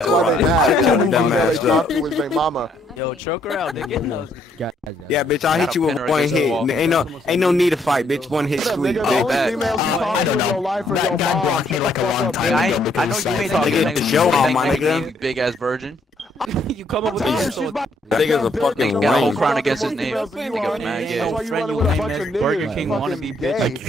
That's why they mad. Shut your dumb They ass dropped up. you with Big Mama. Yo, choke her out, nigga. Guys, guys. Yeah, bitch, I'll hit you with pin right one hit. Ain't no, ain't no need to fight, bitch. One hit sweet, up, sweep, nigga? The bitch. only back. females you Uh, I don't know. your life are That guy blocked me like a long up, time bitch. I, I know you ain't Cypher. talking Nigga, to the show on, my nigga. Big ass virgin. you come up with Yeah, the she's insult. about- That nigga's a fucking bitch, got a whole crown against his name. females than you Nigga, are. mad That's gay. why you Friend you lame ass Burger. King Fucking wannabe gay. bitch. Like, if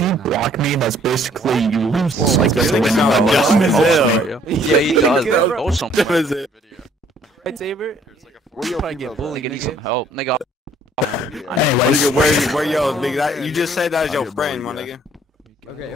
you block me, that's basically you lose. Like, that's the Nigga way sound my like dumb as hell. Yeah, he does. Good, bro. bro. Oh, something. That was it. Right, Saber? Where your Probably get females bullied. Nigga need some help. Nigga. Anyways, Nigga, where, where yo, nigga? That, you just said that was your friend, my nigga. Okay,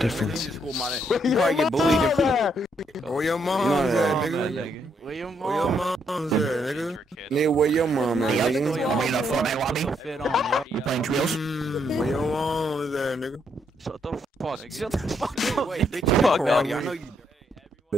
difference. at? You probably get bullied in in Where your mom's No, at, no, nigga? Where your Where your mom? mom's at, nigga? Nigga, where your mom at, nigga? I'm in a Fortnite lobby. Fit on, yo. You playing trios? Mm, Where your mom's at, nigga? Shut the fuck. up. Shut the fuck up. Wait, bitch, you Fuck karate. up. I know you.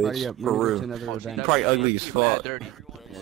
Party. Bitch, for real. You probably ugly as fuck.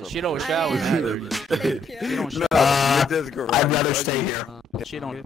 She don't shower. man. She don't shower. Bitch, that's karate. I'd rather stay here. She don't.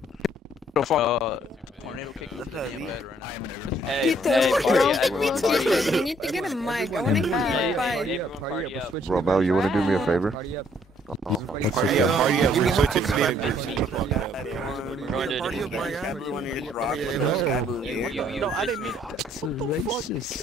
Uh, tornado kick in bed right now. Hey, Get the hey, fuck party out. You need to get, you need to get a mic. I want to hear Hey, your fight. up, Party up. We're switching Romeo, to you wanna do me a favor? Party up. Party up, party up. We switching to the Going to Party up. No, I didn't mean.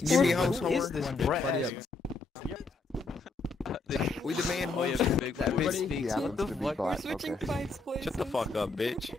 Give me house Who is homework. this brat? We demand Oh, yeah, big That bitch speaks. What the fuck? We're switching fights, please. Shut the fuck up, bitch.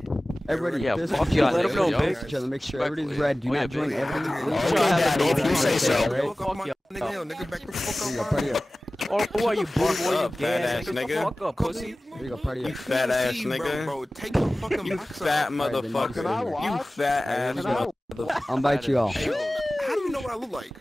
Everybody, Yeah, this fuck is- y'all let them know, yo. bitch. Just make sure everybody's red. Do Oh, not join big. every. Okay, if you say so. Right? Fuck y'all. Nigga, hell, nigga, back the fuck you go, up. party up. Or who are you. Fuck up, gay fat ass ass nigga. nigga. Fuck up, pussy. There you go, party You fat ass nigga. bro, take your fucking You fat off. Can I motherfucker. You fat ass I- motherfucker. I'll bite you all. How do you know what I look like?